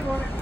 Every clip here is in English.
Good morning.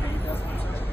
Doesn't respect